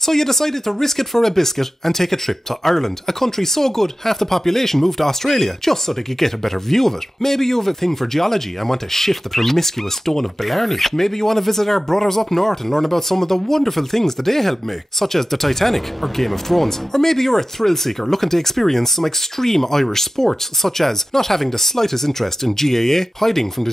So you decided to risk it for a biscuit and take a trip to Ireland, a country so good half the population moved to Australia just so they could get a better view of it. Maybe you have a thing for geology and want to shift the promiscuous stone of Blarney. Maybe you want to visit our brothers up north and learn about some of the wonderful things that they helped make, such as the Titanic or Game of Thrones. Or maybe you're a thrill seeker looking to experience some extreme Irish sports, such as not having the slightest interest in GAA, hiding from the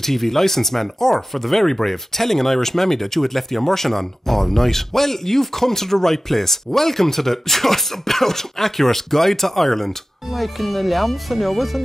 TV licence man, or, for the very brave, telling an Irish mammy that you had left the immersion on all night. Well, you've come to the right place. Welcome to the just about accurate guide to Ireland. Like in the lambs and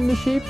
the sheep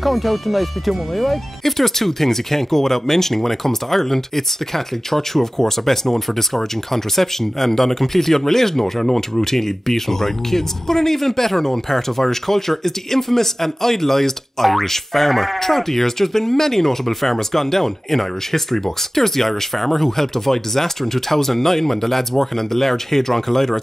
count out the nice bit of money, like. If there's two things you can't go without mentioning when it comes to Ireland, it's the Catholic Church, who of course are best known for discouraging contraception, and on a completely unrelated note, are known to routinely beat and bride kids. Oh. But an even better known part of Irish culture is the infamous and idolised Irish farmer. Throughout the years, there's been many notable farmers gone down in Irish history books. There's the Irish farmer who helped avoid disaster in 2009 when the lads working on the Large Hadron Collider at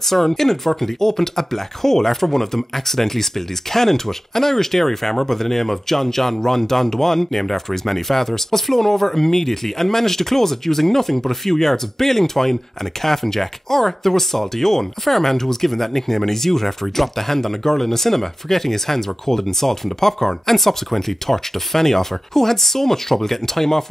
CERN inadvertently opened a black hole after one of them accidentally spilled his can into it. An Irish dairy farmer by the name of John John Ron Don Dwan, named after his many fathers, was flown over immediately and managed to close it using nothing but a few yards of baling twine and a calf and jack. Or there was Salty Owen, a farmhand who was given that nickname in his youth after he dropped a hand on a girl in a cinema, forgetting his hands were coated in salt from the popcorn, and subsequently torched a fanny off her, who had so much trouble getting time off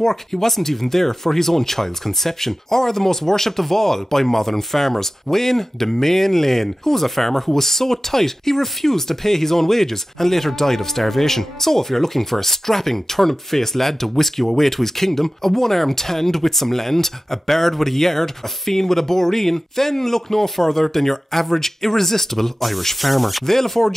work he wasn't even there for his own child's conception. Or the most worshipped of all by modern farmers, Wayne the Main Lane, who was a farmer who was so tight he refused to pay his own wages and later died of starvation. So if you're looking for a strapping turnip faced lad to whisk you away to his kingdom, a one armed tand with some land, a bard with a yard, a fiend with a boreen, then look no further than your average irresistible Irish farmer. They'll afford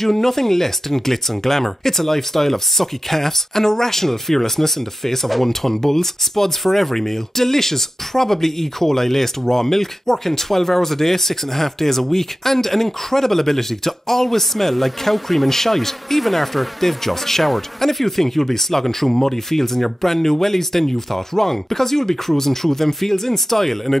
you nothing less than glitz and glamour. It's a lifestyle of sucky calves, an irrational fearlessness in the face of one ton bulls, spuds for every meal, delicious, probably E. coli laced raw milk, working 12 hours a day, six and a half days a week, and an incredible ability to always smell like cow cream and shite, even after they've just showered. And if you think you'll be slogging through muddy fields in your brand new wellies, then you've thought wrong, because you'll be cruising through them fields in style in a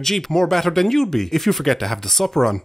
Jeep more better than you'd be if you forget to have the supper on.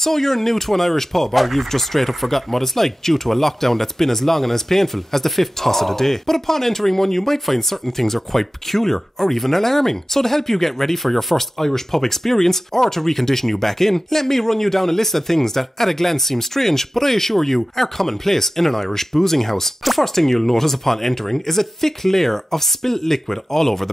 So you're new to an Irish pub, or you've just straight up forgotten what it's like due to a lockdown that's been as long and as painful as the fifth toss of the day. But upon entering one, you might find certain things are quite peculiar, or even alarming. So to help you get ready for your first Irish pub experience, or to recondition you back in, let me run you down a list of things that at a glance seem strange, but I assure you are commonplace in an Irish boozing house. The first thing you'll notice upon entering is a thick layer of spilt liquid all over the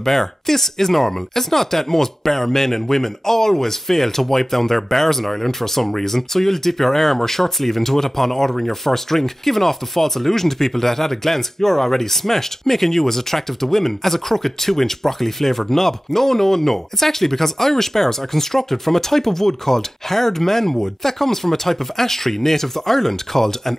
bar. This is normal. It's not that most bar men and women always fail to wipe down their bars in Ireland for some reason reason, so you'll dip your arm or shirt sleeve into it upon ordering your first drink, giving off the false illusion to people that at a glance you're already smashed, making you as attractive to women as a crooked 2 inch broccoli flavoured knob. No, no, no. It's actually because Irish bars are constructed from a type of wood called hard man wood that comes from a type of ash tree native to Ireland called an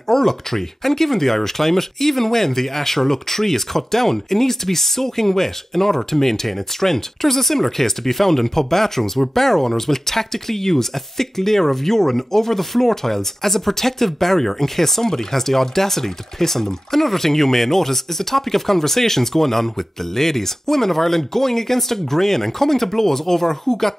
urlock tree. And given the Irish climate, even when the ash urlock tree is cut down, it needs to be soaking wet in order to maintain its strength. There's a similar case to be found in pub bathrooms where bar owners will tactically use a thick layer of urine over the floor tiles as a protective barrier in case somebody has the audacity to piss on them. Another thing you may notice is the topic of conversations going on with the ladies. Women of Ireland going against a grain and coming to blows over who got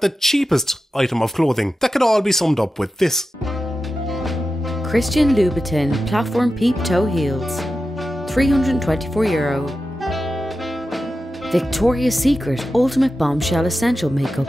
the cheapest item of clothing. That could all be summed up with this. Christian Louboutin platform peep toe heels, 324 euro. Victoria's Secret Ultimate Bombshell Essential Makeup,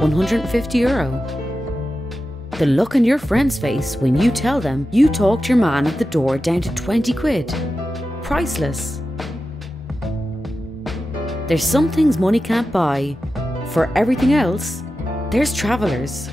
150 euro. The look on your friend's face when you tell them you talked your man at the door down to 20 quid. Priceless. There's some things money can't buy. For everything else, there's travellers.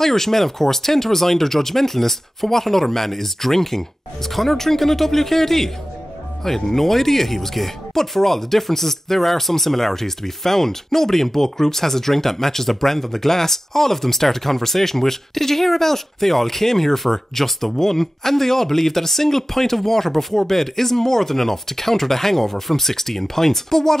Irish men, of course, tend to resign their judgmentalness for what another man is drinking. Is Connor drinking a WKD? I had no idea he was gay. But for all the differences, there are some similarities to be found. Nobody in both groups has a drink that matches the brand on the glass. All of them start a conversation with, Did you hear about? They all came here for just the one. And they all believe that a single pint of water before bed is more than enough to counter the hangover from 16 pints. But what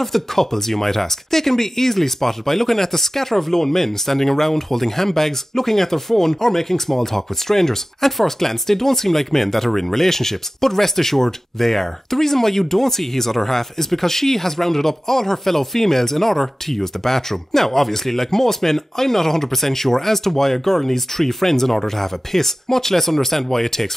of the couples, you might ask? They can be easily spotted by looking at the scatter of lone men standing around holding handbags, looking at their phone, or making small talk with strangers. At first glance, they don't seem like men that are in relationships. But rest assured, they are. The reason why you don't see his other half is because she has rounded up all her fellow females in order to use the bathroom. Now, obviously, like most men, I'm not 100% sure as to why a girl needs three friends in order to have a piss, much less understand why it takes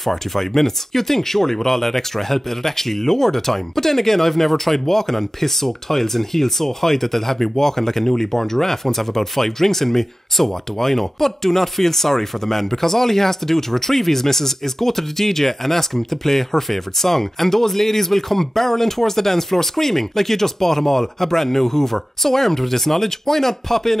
45 minutes. You'd think surely with all that extra help it'd actually lower the time. But then again, I've never tried walking on piss soaked tiles in heels so high that they'll have me walking like a newly born giraffe once I've about five drinks in me, so what do I know? But do not feel sorry for the man because all he has to do to retrieve his missus is go to the DJ and ask him to play her favourite song. And those ladies will come barreling towards the dance floor screaming like you just bought them all a brand new Hoover. So armed with this knowledge, why not pop in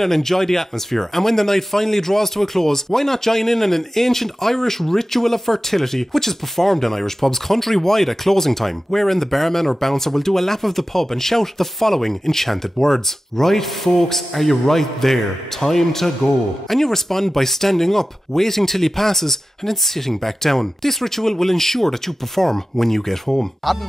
and enjoy the atmosphere? And when the night finally draws to a close, why not join in in an ancient Irish ritual of fertility, which is performed in Irish pubs countrywide at closing time, wherein the barman or bouncer will do a lap of the pub and shout the following enchanted words. Right folks, are you right there? Time to go. And you respond by standing up, waiting till he passes, and then sitting back down. This ritual will ensure that you perform when you get home. Hadn't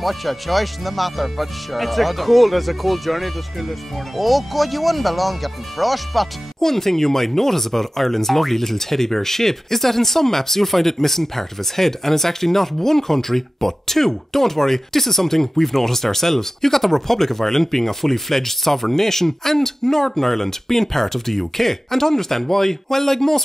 much a choice in the matter, but sure. It's a I don't- cold, it's a cold journey to school this morning. Oh, God, you wouldn't belong getting frostbite. One thing you might notice about Ireland's lovely little teddy bear shape is that in some maps you'll find it missing part of its head, and it's actually not one country, but two. Don't worry, this is something we've noticed ourselves. You got the Republic of Ireland being a fully fledged sovereign nation, and Northern Ireland being part of the UK. And to understand why, well, like most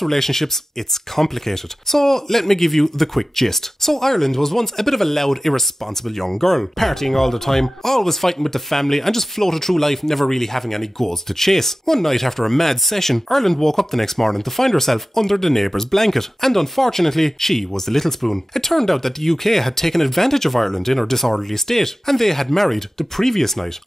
relationships, it's complicated. So let me give you the quick gist. So Ireland was once a bit of a loud, irresponsible young girl, partying all the time, always fighting with the family, and just floated through life, never really having any goals to chase. One night after a mad session, Ireland woke up the next morning to find herself under the neighbour's blanket, and unfortunately, she was the little spoon. It turned out that the UK had taken advantage of Ireland in her disorderly state, and they had married the previous night.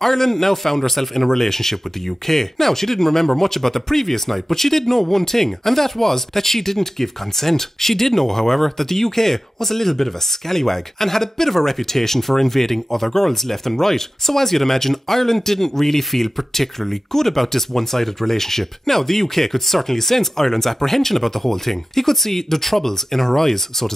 Ireland now found herself in a relationship with the UK. Now, she didn't remember much about the previous night, but she did know one thing, and that was that she didn't give consent. She did know, however, that the UK was a little bit of a scallywag, and had a bit of a reputation for invading other girls left and right. So as you'd imagine, Ireland didn't really feel particularly good about this one-sided relationship. Now, the UK could certainly sense Ireland's apprehension about the whole thing. He could see the troubles in her eyes, so to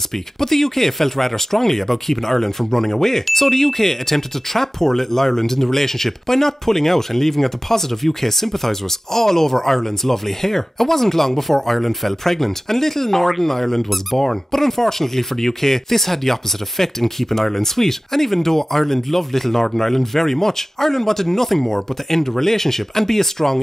speak. But the UK felt rather strongly about keeping Ireland from running away. So the UK attempted to trap poor little Ireland in the relationship by not pulling out and leaving out the positive UK sympathisers all over Ireland's lovely hair. It wasn't long before Ireland fell pregnant, and little Northern Ireland was born. But unfortunately for the UK, this had the opposite effect in keeping Ireland sweet. And even though Ireland loved little Northern Ireland very much, Ireland wanted nothing more but to end the relationship and be a strong,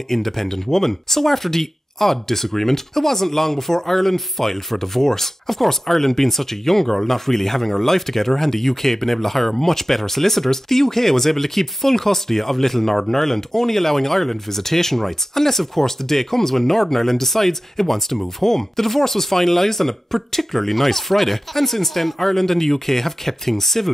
independent woman. So after the odd disagreement, it wasn't long before Ireland filed for divorce. Of course, Ireland being such a young girl, not really having her life together, and the UK being able to hire much better solicitors, the UK was able to keep full custody of little Northern Ireland, only allowing Ireland visitation rights. Unless, of course, the day comes when Northern Ireland decides it wants to move home. The divorce was finalised on a particularly nice Friday, and since then, Ireland and the UK have kept things civil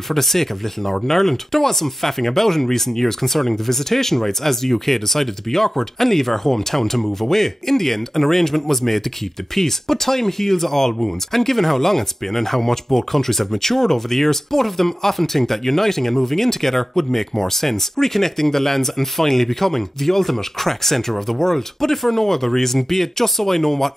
for the sake of little Northern Ireland. There was some faffing about in recent years concerning the visitation rights as the UK decided to be awkward and leave our hometown to move away. In the end, an arrangement was made to keep the peace. But time heals all wounds, and given how long it's been and how much both countries have matured over the years, both of them often think that uniting and moving in together would make more sense, reconnecting the lands and finally becoming the ultimate craic centre of the world. But if for no other reason, be it just so I know what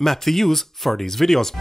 map to use for these videos.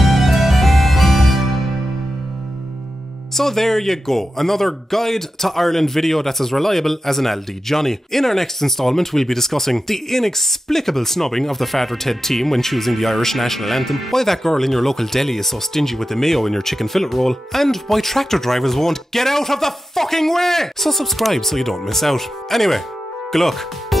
So there you go, another guide to Ireland video that's as reliable as an Aldi Johnny. In our next instalment, we'll be discussing the inexplicable snubbing of the Father Ted team when choosing the Irish national anthem, why that girl in your local deli is so stingy with the mayo in your chicken fillet roll, and why tractor drivers won't get out of the fucking way! So subscribe so you don't miss out. Anyway, good luck.